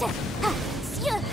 Yeah.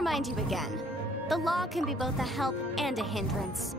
Remind you again. The law can be both a help and a hindrance.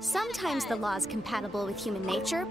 Sometimes the law is compatible with human nature,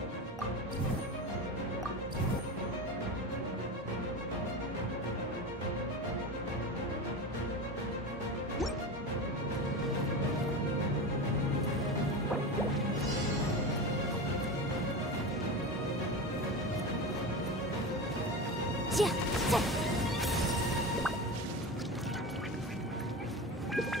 I'll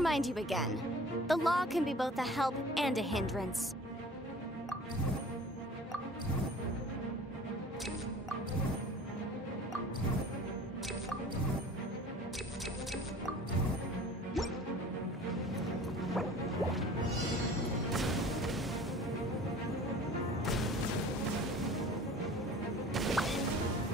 remind you again. The law can be both a help and a hindrance.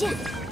再见。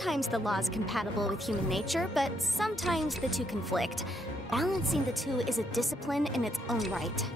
Sometimes the law is compatible with human nature, but sometimes the two conflict. Balancing the two is a discipline in its own right.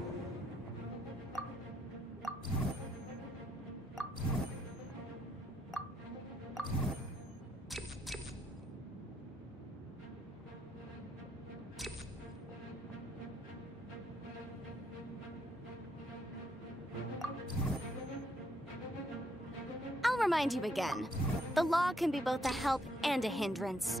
remind you again, the law can be both a help and a hindrance.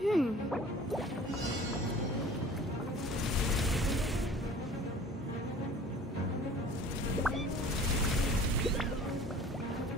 Hmm.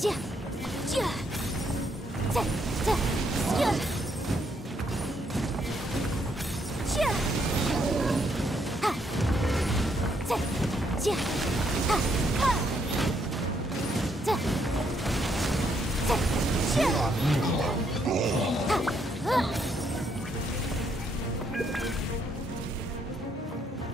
Yeah. Yeah. Cover!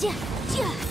剑剑